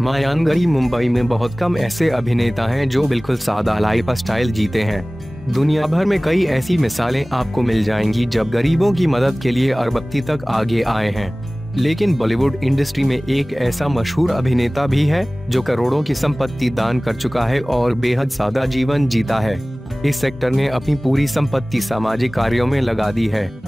मायानगरी, मुंबई में बहुत कम ऐसे अभिनेता हैं जो बिल्कुल सादा लाइफ स्टाइल जीते हैं। दुनिया भर में कई ऐसी मिसालें आपको मिल जाएँगी जब गरीबों की मदद के लिए अरबत्ती तक आगे आए हैं। लेकिन बॉलीवुड इंडस्ट्री में एक ऐसा मशहूर अभिनेता भी है, जो करोड़ों की संपत्ति दान कर चुका है और बेहद सादा जीवन जीता है। इस सेक्टर ने अपनी पूरी संपत्ति सामाजिक कार्यों में लगा दी है।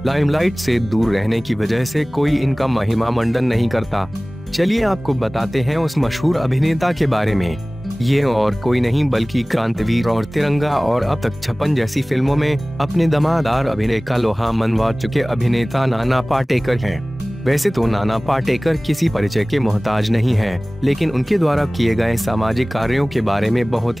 लाइमलाइट से दूर रहने की वजह से कोई इनका महिमा मंडन नहीं करता। चलिए आपको बताते हैं उस मशहूर अभिनेता के बारे में। ये और कोई नहीं बल्कि क्रांतिवीर और तिरंगा और अब तक छप्पन जैसी फ़िल्मों में अपने दमादार अभिनय का लोहा मनवा चुके अभिनेता नाना पाटेकर हैं। वैसे तो नाना पाटेकर किसी परिचय के मोहताज नहीं है, लेकिन उनके द्वारा किए गए सामाजिक कार्यों के बारे में बहुत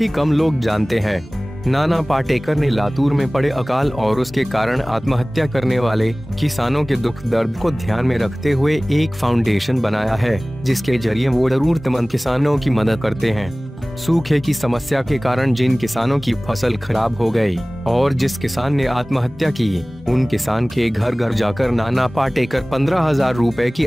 ही कम लोग जानते हैं। नाना पाटेकर ने लातूर में पड़े अकाल और उसके कारण आत्महत्या करने वाले किसानों के दुख दर्द को ध्यान में रखते हुए एक फाउंडेशन बनाया है, जिसके ज़रिए वो जरूरतमंद किसानों की मदद करते हैं। सूखे की समस्या के कारण जिन किसानों की फ़सल खराब हो गई और जिस किसान ने आत्महत्या की, उन किसान के घर घर जाकर नाना पाटेकर पंद्रह हज़ार रूपए की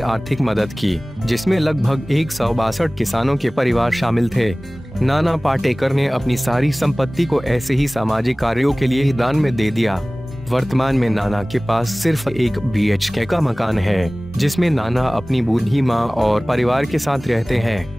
आर्थिक मदद की, जिसमें लगभग एक सौ बासठ किसानों के परिवार शामिल थे। नाना पाटेकर ने अपनी सारी संपत्ति को ऐसे ही सामाजिक कार्यों के लिए दान में दे दिया। वर्तमान में नाना के पास सिर्फ़ एक बी का मकान है, जिसमें नाना अपनी बूढ़ी माँ और परिवार के साथ रहते हैं।